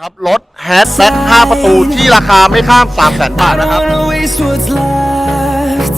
ครับรถแฮชแบ็ค5ประตูที่ราคาไม่ข้าม 3 0 0 0 0 0 บาท I นะ don't ครับ wanna waste what's left.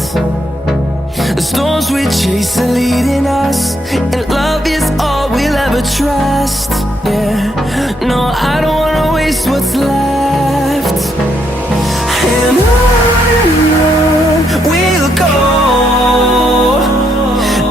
The storms we chase are leading us, and love is all we'll ever trust. Yeah, no, I don't wanna waste what's left. And on and on we'll go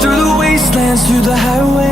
through the wastelands, through the highways,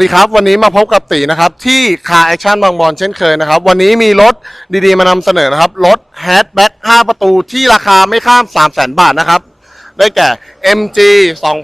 สวัสดีครับ วันนี้มาพบกับตีนะครับที่คาแอคชั่นบางบอนเช่นเคยนะครับ วันนี้มีรถดีๆมานำเสนอนะครับ รถแฮชแบ็ค5ประตูที่ราคาไม่ข้าม 3 0 0 0 0 0 บาทนะครับ ได้แก่ MG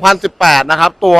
2018 นะครับ ตัว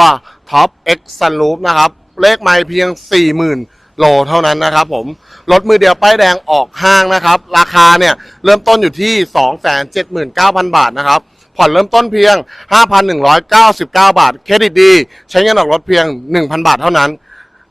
Top X Sunroof นะครับ เลขไมล์เพียง 40,000 โลเท่านั้นนะครับผม รถมือเดียวป้ายแดงออกห้างนะครับ ราคาเนี่ยเริ่มต้นอยู่ที่ 279,000 บาทนะครับ ผ่อนเริ่มต้นเพียง 5,199 บาท เครดิตดี ใช้เงินออกรถเพียง 1,000 บาทเท่านั้น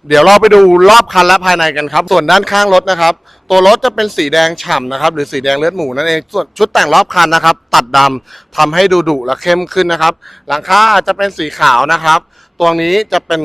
เดี๋ยวเราไปดูรอบคันและภายในกันครับ ส่วนด้านข้างรถนะครับ ตัวรถจะเป็นสีแดงฉ่ำนะครับ หรือสีแดงเลือดหมูนั่นเอง ส่วนชุดแต่งรอบคันนะครับ ตัดดำทำให้ดูดุและเข้มขึ้นนะครับ หลังคาอาจจะเป็นสีขาวนะครับ ตัวนี้จะเป็น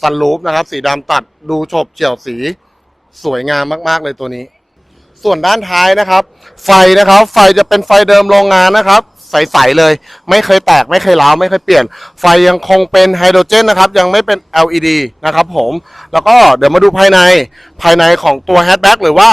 ซันรูฟนะครับ สีดำตัดดูฉบเฉี่ยวสีสวยงามมาก ๆ เลยตัวนี้ ส่วนด้านท้ายนะครับ ไฟนะครับ ไฟจะเป็นไฟเดิมโรงงานนะครับ ใสๆเลย ไม่เคยแตกไม่เคยร้าวไม่เคยเปลี่ยน ไฟยังคงเป็นไฮโดรเจนนะครับ ยังไม่เป็น LED นะครับผม แล้วก็เดี๋ยวมาดูภายในภายในของตัวแฮชแบ็กหรือว่า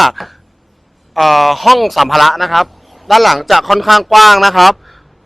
ห้องสัมภาระนะครับ ด้านหลังจะค่อนข้างกว้างนะครับ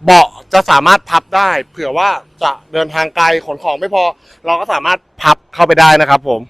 เบาะจะสามารถพับได้ เผื่อว่าจะเดินทางไกลขนของไม่พอ เราก็สามารถพับเข้าไปได้นะครับ ผม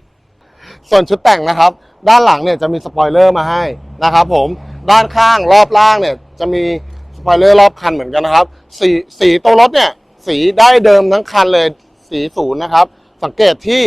ส่วนชุดแต่งนะครับ ด้านหลังเนี่ยจะมีสปอยเลอร์มาให้นะครับ ผมด้านข้างรอบล่างเนี่ยจะมี ปอยเลอร์รอบคันเหมือนกันนะครับ สีสีตัวรถเนี่ย สีได้เดิมทั้งคันเลยสีศูนย์นะครับ สังเกตที่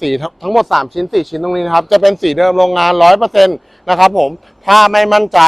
สีทั้งหมด 3 ชิ้น 4 ชิ้นตรงนี้นะครับ จะเป็นสีเดิมโรงงาน 100%นะครับผมถ้าไม่มั่นใจ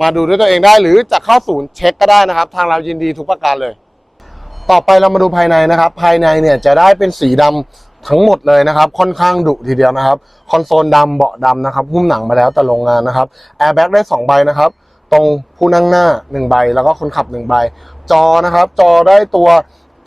มาดูด้วยตัวเองได้ หรือจะเข้าศูนย์เช็คก็ได้นะครับ ทางเรายินดีทุกประการเลย ต่อไปเรามาดูภายในนะครับ ภายในเนี่ยจะได้เป็นสีดำทั้งหมดเลยนะครับ ค่อนข้างดุทีเดียวนะครับ คอนโซลดำเบาะดำนะครับหุ้มหนังมาแล้วแต่โรงงานนะครับแอร์แบ็กได้ 2 ใบนะครับ ตรงผู้นั่งหน้า1ใบ แล้วก็คนขับ1ใบ จอนะครับจอได้ตัว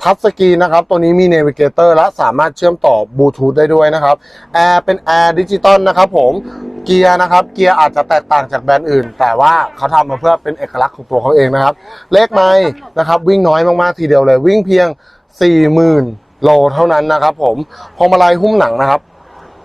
ทัชสกรีนนะครับ ตัวนี้มีเนวิเกเตอร์และสามารถเชื่อมต่อบลูทูธได้ด้วยนะครับแอร์เป็นแอร์ดิจิตอลนะครับผมเกียร์นะครับ เกียร์อาจจะแตกต่างจากแบรนด์อื่น แต่ว่าเขาทำมาเพื่อเป็นเอกลักษณ์ของตัวเขาเองนะครับ เลขไม้นะครับ วิ่งน้อยมากๆทีเดียวเลย วิ่งเพียง 40,000 โลเท่านั้นนะครับผมพวงมาลัยหุ้มหนังนะครับ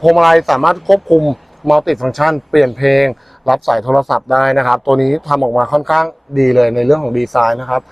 พวงมาลัยสามารถควบคุมมัลติฟัง c t ชัน เปลี่ยนเพลง รับสายโทรศัพท์ได้นะครับ ตัวนี้ทำออกมาค่อนข้างดีเลยในเรื่องของดีไซน์นะครับ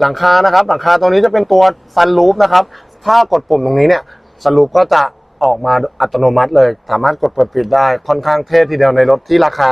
หลังคานะครับ หลังคาตัวนี้จะเป็นตัวซันรูฟนะครับ ถ้ากดปุ่มตรงนี้เนี่ยซันรูฟก็จะออกมาอัตโนมัติเลย สามารถกดเปิดปิดได้ค่อนข้างเท่ทีเดียวในรถที่ราคา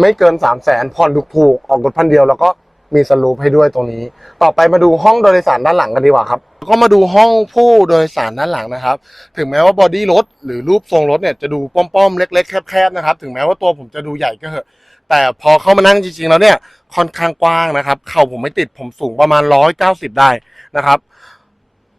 ไม่เกิน 3 0 0แสนผ่อนถูกๆออกรถพันเดียวแล้วก็ มีสลูปให้ด้วยตรงนี้ ต่อไปมาดูห้องโดยสารด้านหลังกันดีกว่าครับ ก็มาดูห้องผู้โดยสารด้านหลังนะครับ ถึงแม้ว่าบอดี้รถหรือรูปทรงรถเนี่ยจะดูป้อมๆเล็กๆแคบๆนะครับ ถึงแม้ว่าตัวผมจะดูใหญ่ก็เหอะ แต่พอเข้ามานั่งจริงๆแล้วเนี่ยค่อนข้างกว้างนะครับ เข่าผมไม่ติดผมสูงประมาณ190ได้นะครับ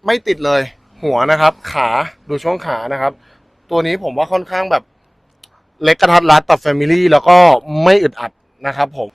ไม่ติดเลยหัวนะครับ ขาดูช่วงขานะครับ ตัวนี้ผมว่าค่อนข้างแบบเล็กกระทัดรัดต่อแฟมิลี่แล้วก็ไม่อึดอัดนะครับผม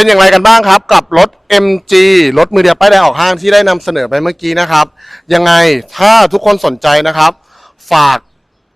เป็นอย่างไรกันบ้างครับ กับรถ MG รถมือเดียวป้ายแดงออกห้างที่ได้นำเสนอไปเมื่อกี้นะครับ ยังไงถ้าทุกคนสนใจนะครับ ฝาก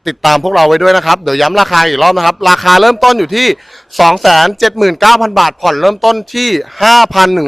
ติดตามพวกเราไว้ด้วยนะครับ เดี๋ยวย้ำราคาอีกรอบนะครับ ราคาเริ่มต้นอยู่ที่ 279,000 บาท ผ่อนเริ่มต้นที่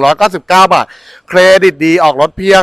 5,199 บาท เครดิตดีออกรถเพียง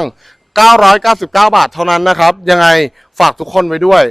999 บาทเท่านั้นนะครับ ยังไงฝากทุกคนไว้ด้วย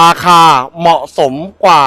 ราคาเหมาะสมกว่า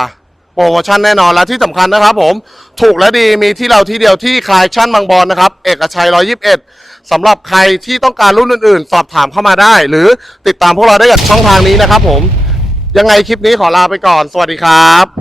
รโมชั่นแน่นอนและที่สำคัญนะครับผมถูกและดีมีที่เราที่เดียวที่คลายชั่นบางบอนนะครับ เอกชัย 121สำหรับใครที่ต้องการรุ่นอื่น ๆ สอบถามเข้ามาได้ หรือติดตามพวกเราได้จากช่องทางนี้นะครับผมยังไงคลิปนี้ขอลาไปก่อน สวัสดีครับ